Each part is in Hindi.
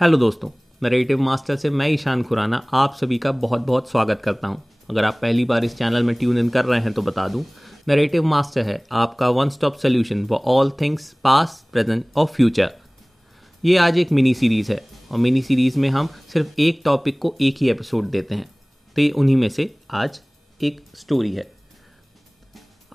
हेलो दोस्तों नरेटिव मास्टर से मैं ईशान खुराना आप सभी का बहुत बहुत स्वागत करता हूँ। अगर आप पहली बार इस चैनल में ट्यून इन कर रहे हैं तो बता दूँ नरेटिव मास्टर है, आपका one stop solution for all things past present और फ्यूचर ये आज एक मिनी सीरीज़ है, और मिनी सीरीज़ में हम सिर्फ़ एक टॉपिक को एक ही एपिसोड देते हैं तो ये उन्हीं में से आज एक स्टोरी है।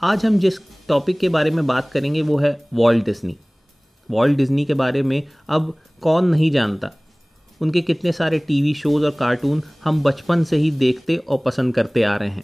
आज हम जिस टॉपिक के बारे में बात करेंगे वो है वॉल्ट डिज्नी वॉल्ट डिज्नी के बारे में अब कौन नहीं जानता। उनके कितने सारे टीवी शोज़ और कार्टून हम बचपन से ही देखते और पसंद करते आ रहे हैं।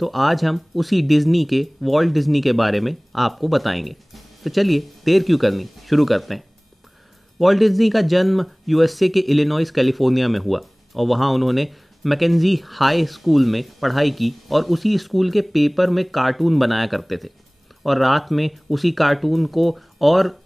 तो आज हम उसी डिज्नी के वॉल्ट डिज्नी के बारे में आपको बताएँगे। तो चलिए, देर क्यों करनी? शुरू करते हैं। वॉल्ट डिज्नी का जन्म यूएसए के इलिनॉइस कैलिफ़ोर्निया में हुआ और वहाँ उन्होंने मैकेजी हाई स्कूल में पढ़ाई की और उसी स्कूल के पेपर में कार्टून बनाया करते थे। और रात में उसी कार्टून को और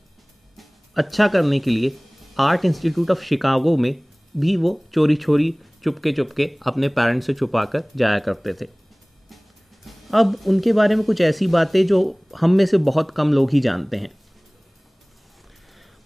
अच्छा करने के लिए आर्ट इंस्टीट्यूट ऑफ़ शिकागो में भी वो चोरी छोरी चुपके चुपके अपने पेरेंट्स से छुपा कर जाया करते थे। अब उनके बारे में कुछ ऐसी बातें जो हम में से बहुत कम लोग ही जानते हैं।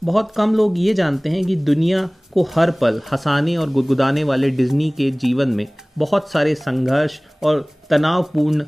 बहुत कम लोग ये जानते हैं कि दुनिया को हर पल हंसाने और गुदगुदाने वाले डिज्नी के जीवन में बहुत सारे संघर्ष और तनावपूर्ण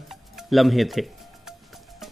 लम्हे थे।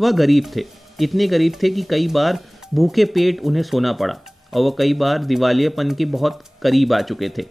वह गरीब थे। इतने गरीब थे कि कई बार भूखे पेट उन्हें सोना पड़ा और वह कई बार दिवालियापन के बहुत करीब आ चुके थे।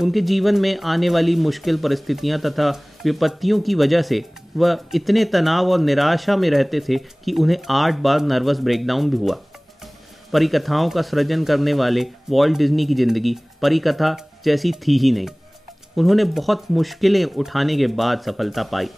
उनके जीवन में आने वाली मुश्किल परिस्थितियाँ तथा विपत्तियों की वजह से वह इतने तनाव और निराशा में रहते थे कि उन्हें आठ बार नर्वस ब्रेकडाउन भी हुआ। परिकथाओं का सृजन करने वाले वॉल्ट डिज्नी की ज़िंदगी परिकथा जैसी थी ही नहीं। उन्होंने बहुत मुश्किलें उठाने के बाद सफलता पाई।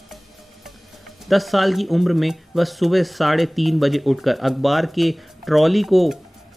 दस साल की उम्र में वह सुबह साढ़े तीन बजे उठकर अखबार के ट्रॉली को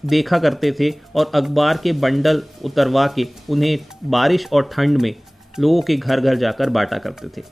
देखा करते थे और अखबार के बंडल उतरवा के उन्हें बारिश और ठंड में लोगों के घर घर जाकर बांटा करते थे।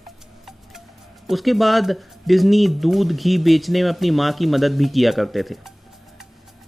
उसके बाद डिज्नी दूध घी बेचने में अपनी माँ की मदद भी किया करते थे।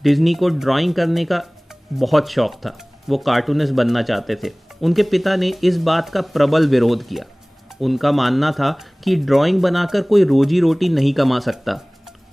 डिज्नी को ड्राइंग करने का बहुत शौक था। वो कार्टूनिस्ट बनना चाहते थे। उनके पिता ने इस बात का प्रबल विरोध किया। उनका मानना था कि ड्राइंग बनाकर कोई रोजी रोटी नहीं कमा सकता।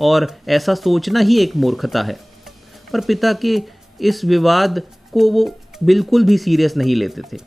और ऐसा सोचना ही एक मूर्खता है। पर पिता के इस विवाद को वो बिल्कुल भी सीरियस नहीं लेते थे।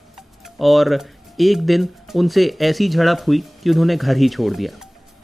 और एक दिन उनसे ऐसी झड़प हुई कि उन्होंने घर ही छोड़ दिया।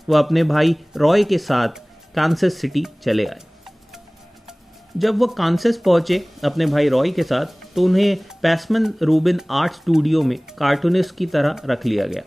वो अपने भाई रॉय के साथ कांसेस सिटी चले आए। जब वो कांसेस पहुँचे अपने भाई रॉय के साथ तो उन्हें पैसमन रूबिन आर्ट स्टूडियो में कार्टूनिस्ट की तरह रख लिया गया।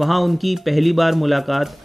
वहाँ उनकी पहली बार मुलाकात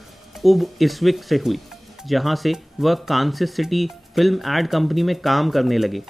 उब इस्विक से हुई, जहाँ से वह Kansas city film ad company में काम करने लगे,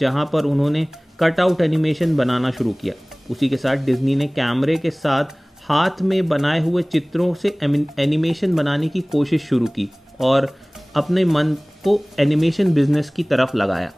जहाँ पर उन्होंने कटआउट एनिमेशन बनाना शुरू किया। उसी के साथ डिज्नी ने कैमरे के साथ हाथ में बनाए हुए चित्रों से एनिमेशन बनाने की कोशिश शुरू की और अपने मन को एनिमेशन बिज़नेस की तरफ़ लगाया।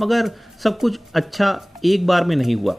मगर सब कुछ अच्छा एक बार में नहीं हुआ।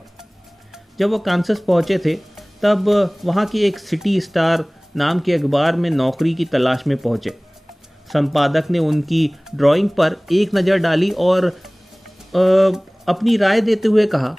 जब वो कांसस पहुँचे थे तब वहाँ की एक सिटी स्टार नाम के अखबार में नौकरी की तलाश में पहुँचे। संपादक ने उनकी ड्राइंग पर एक नज़र डाली और आ, अपनी राय देते हुए कहा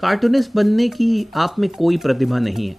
कार्टूनिस्ट बनने की आप में कोई प्रतिभा नहीं है।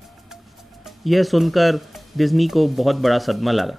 यह सुनकर डिज्नी को बहुत बड़ा सदमा लगा।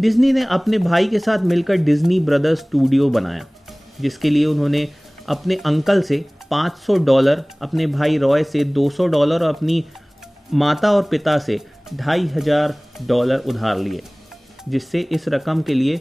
डिज्नी ने अपने भाई के साथ मिलकर डिज्नी ब्रदर्स स्टूडियो बनाया जिसके लिए उन्होंने अपने अंकल से 500 डॉलर अपने भाई रॉय से 200 डॉलर और अपनी माता और पिता से ढाई हज़ार डॉलर उधार लिए, जिससे इस रकम के लिए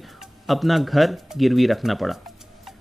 अपना घर गिरवी रखना पड़ा।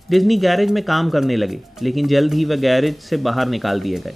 डिज्नी गैरेज में काम करने लगे, लेकिन जल्द ही वह गैरेज से बाहर निकाल दिए गए।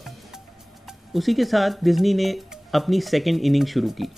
उसी के साथ डिज्नी ने अपनी सेकेंड इनिंग शुरू की।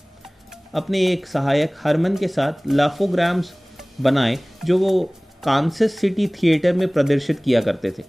अपने एक सहायक हरमन के साथ लाफोग्राम्स बनाए, जो वो कांसेस सिटी थिएटर में प्रदर्शित किया करते थे।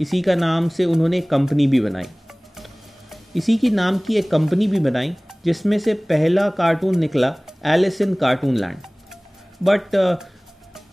इसी का नाम से उन्होंने कंपनी भी बनाई। इसी की नाम की एक कंपनी भी बनाई, जिसमें से पहला कार्टून निकला Alice in cartoon land but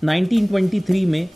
1923 में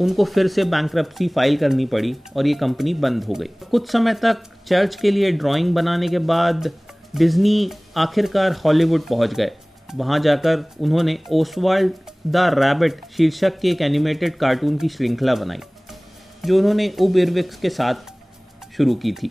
उनको फिर से बैंक फ़ाइल करनी पड़ी और ये कंपनी बंद हो गई। कुछ समय तक चर्च के लिए ड्राइंग बनाने के बाद डिज्नी आखिरकार हॉलीवुड पहुँच गए। वहाँ जाकर उन्होंने ओसवाल्ड द रैबिट शीर्षक के एक एनिमेटेड कार्टून की श्रृंखला बनाई। जो उन्होंने उब इरविक्स के साथ शुरू की थी।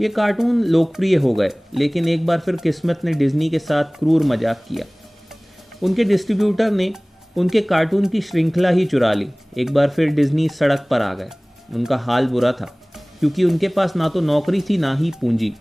ये कार्टून लोकप्रिय हो गए, लेकिन एक बार फिर किस्मत ने डिज्नी के साथ क्रूर मज़ाक किया। उनके डिस्ट्रीब्यूटर ने उनके कार्टून की श्रृंखला ही चुरा ली। एक बार फिर डिज्नी सड़क पर आ गए। उनका हाल बुरा था, क्योंकि उनके पास ना तो नौकरी थी, ना ही पूंजी।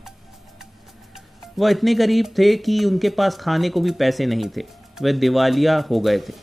वह इतने गरीब थे कि उनके पास खाने को भी पैसे नहीं थे। वह दिवालिया हो गए थे।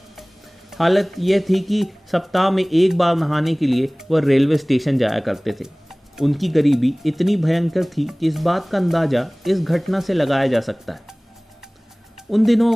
हालत यह थी कि सप्ताह में एक बार नहाने के लिए वह रेलवे स्टेशन जाया करते थे। उनकी गरीबी इतनी भयंकर थी कि इस बात का अंदाज़ा इस घटना से लगाया जा सकता है। उन दिनों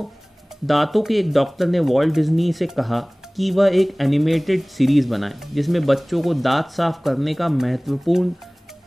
दांतों के एक डॉक्टर ने वॉल्ट डिज्नी से कहा कि वह एक एनिमेटेड सीरीज़ बनाए, जिसमें बच्चों को दांत साफ़ करने का महत्वपूर्ण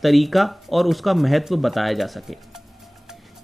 तरीका और उसका महत्व बताया जा सके।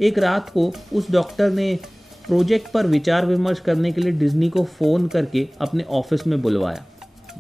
एक रात को उस डॉक्टर ने प्रोजेक्ट पर विचार विमर्श करने के लिए डिज्नी को फ़ोन करके अपने ऑफ़िस में बुलवाया।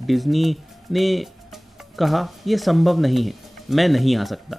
डिज्नी ने कहा, यह संभव नहीं है, मैं नहीं आ सकता।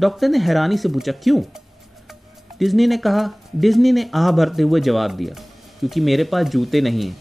डॉक्टर ने हैरानी से पूछा, क्यों? डिज्नी ने कहा, डिज्नी ने आह भरते हुए जवाब दिया, क्योंकि मेरे पास जूते नहीं हैं।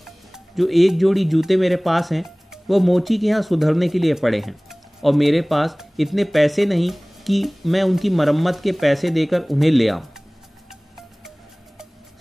जो एक जोड़ी जूते मेरे पास हैं, वो मोची के यहाँ सुधरने के लिए पड़े हैं। और मेरे पास इतने पैसे नहीं कि मैं उनकी मरम्मत के पैसे देकर उन्हें ले आऊँ।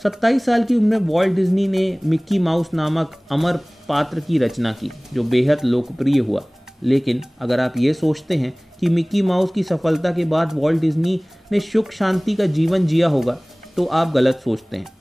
सत्ताईस साल की उम्र में वॉल्ट डिज्नी ने मिक्की माउस नामक अमर पात्र की रचना की, जो बेहद लोकप्रिय हुआ। लेकिन अगर आप ये सोचते हैं कि मिक्की माउस की सफलता के बाद वॉल्ट डिज्नी ने सुख शांति का जीवन जिया होगा तो आप गलत सोचते हैं।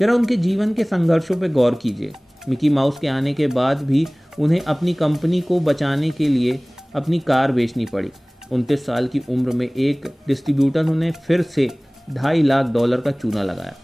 जरा उनके जीवन के संघर्षों पर गौर कीजिए। मिकी माउस के आने के बाद भी उन्हें अपनी कंपनी को बचाने के लिए अपनी कार बेचनी पड़ी। उनतीस साल की उम्र में एक डिस्ट्रीब्यूटर उन्हें फिर से ढाई लाख डॉलर का चूना लगाया।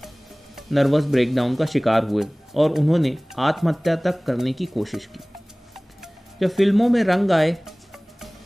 नर्वस ब्रेकडाउन का शिकार हुए और उन्होंने आत्महत्या तक करने की कोशिश की। जब फ़िल्मों में रंग आए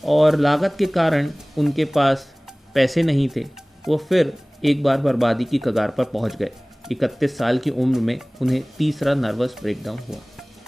और लागत के कारण उनके पास पैसे नहीं थे, वो फिर एक बार बर्बादी की कगार पर पहुँच गए। इकतीस साल की उम्र में उन्हें तीसरा नर्वस ब्रेकडाउन हुआ।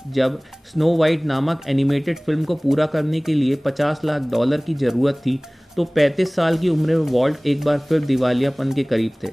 जब स्नो वाइट नामक एनिमेटेड फ़िल्म को पूरा करने के लिए 50 लाख डॉलर की ज़रूरत थी तो 35 साल की उम्र में वॉल्ट एक बार फिर दिवालियापन के करीब थे।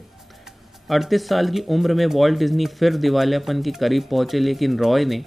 38 साल की उम्र में वॉल्ट डिज्नी फिर दिवालियापन के करीब पहुँचे, लेकिन रॉय ने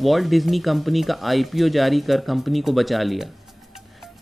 वॉल्ट डिज्नी कंपनी का आईपीओ जारी कर कंपनी को बचा लिया।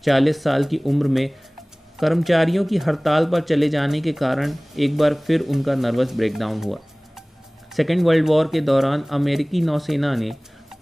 40 साल की उम्र में कर्मचारियों की हड़ताल पर चले जाने के कारण एक बार फिर उनका नर्वस ब्रेकडाउन हुआ। सेकेंड वर्ल्ड वॉर के दौरान अमेरिकी नौसेना ने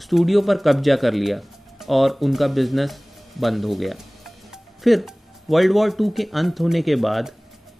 स्टूडियो पर कब्जा कर लिया और उनका बिज़नेस बंद हो गया। फिर वर्ल्ड वॉर टू के अंत होने के बाद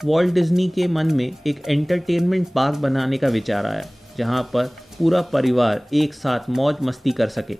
वॉल्ट डिज्नी के मन में एक एंटरटेनमेंट पार्क बनाने का विचार आया, जहाँ पर पूरा परिवार एक साथ मौज मस्ती कर सके।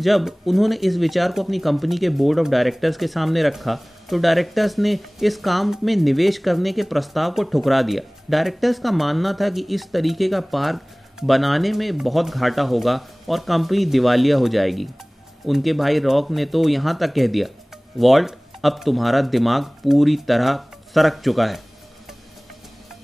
जब उन्होंने इस विचार को अपनी कंपनी के बोर्ड ऑफ़ डायरेक्टर्स के सामने रखा तो डायरेक्टर्स ने इस काम में निवेश करने के प्रस्ताव को ठुकरा दिया। डायरेक्टर्स का मानना था कि इस तरीके का पार्क बनाने में बहुत घाटा होगा और कंपनी दिवालिया हो जाएगी। उनके भाई रॉक ने तो यहाँ तक कह दिया वॉल्ट अब तुम्हारा दिमाग पूरी तरह सरक चुका है।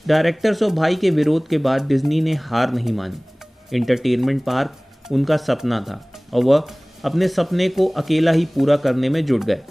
डायरेक्टर्स और भाई के विरोध के बाद डिज्नी ने हार नहीं मानी। इंटरटेनमेंट पार्क उनका सपना था और वह अपने सपने को अकेला ही पूरा करने में जुट गए।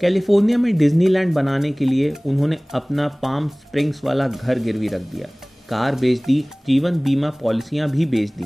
कैलिफ़ोर्निया में डिज्नीलैंड बनाने के लिए उन्होंने अपना पाम स्प्रिंग्स वाला घर गिरवी रख दिया। कार बेच दी, जीवन बीमा पॉलिसियाँ भी बेच दी।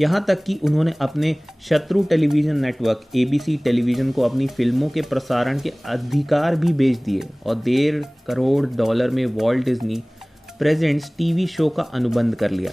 यहाँ तक कि उन्होंने अपने शत्रु टेलीविज़न नेटवर्क एबीसी टेलीविज़न को अपनी फ़िल्मों के प्रसारण के अधिकार भी बेच दिए और डेढ़ करोड़ डॉलर में Walt Disney presents TV show का अनुबंध कर लिया।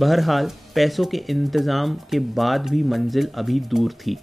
बहरहाल, पैसों के इंतज़ाम के बाद भी मंजिल अभी दूर थी।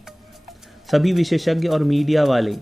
सभी विशेषज्ञ और मीडिया वाले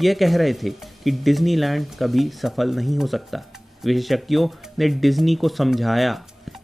यह कह रहे थे कि डिज्नीलैंड कभी सफल नहीं हो सकता। विशेषज्ञों ने डिज्नी को समझाया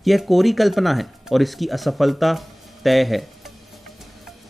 यह कोरी कल्पना है और इसकी असफलता तय है।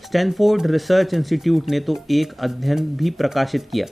स्टैनफोर्ड रिसर्च इंस्टीट्यूट ने तो एक अध्ययन भी प्रकाशित किया,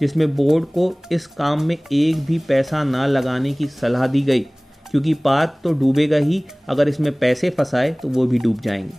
जिसमें बोर्ड को इस काम में एक भी पैसा ना लगाने की सलाह दी गई, क्योंकि पार्क तो डूबेगा ही, अगर इसमें पैसे फंसाए तो वो भी डूब जाएँगे।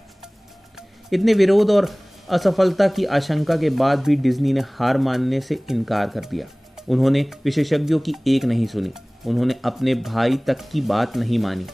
इतने विरोध और असफलता की आशंका के बाद भी डिज्नी ने हार मानने से इनकार कर दिया। उन्होंने विशेषज्ञों की एक नहीं सुनी, उन्होंने अपने भाई तक की बात नहीं मानी।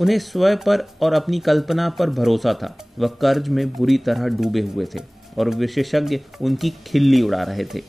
उन्हें स्वयं पर और अपनी कल्पना पर भरोसा था। वह कर्ज में बुरी तरह डूबे हुए थे और विशेषज्ञ उनकी खिल्ली उड़ा रहे थे।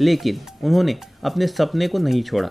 लेकिन उन्होंने अपने सपने को नहीं छोड़ा।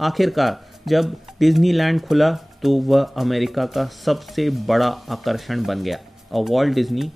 आखिरकार जब डिज्नीलैंड खुला तो वह अमेरिका का सबसे बड़ा आकर्षण बन गया और वॉल्ट डिज्नी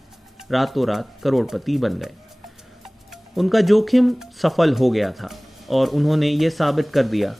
रातों रात करोड़पति बन गए। उनका जोखिम सफल हो गया था और उन्होंने ये साबित कर दिया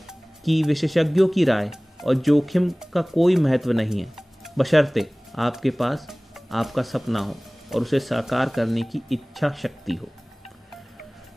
कि विशेषज्ञों की राय और जोखिम का कोई महत्व नहीं है। बशर्ते आपके पास आपका सपना हो और उसे साकार करने की इच्छा शक्ति हो।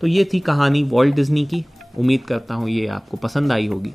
तो ये थी कहानी वॉल्ट डिज्नी की। उम्मीद करता हूँ ये आपको पसंद आई होगी।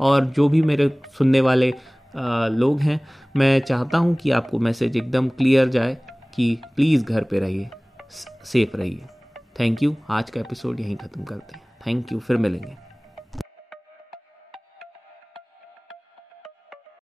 और जो भी मेरे सुनने वाले लोग हैं, मैं चाहता हूँ कि आपको मैसेज एकदम क्लियर जाए कि प्लीज़ घर पे रहिए सेफ़ रहिए। Thank you. आज का एपिसोड यहीं ख़त्म करते हैं। Thank you. फिर मिलेंगे।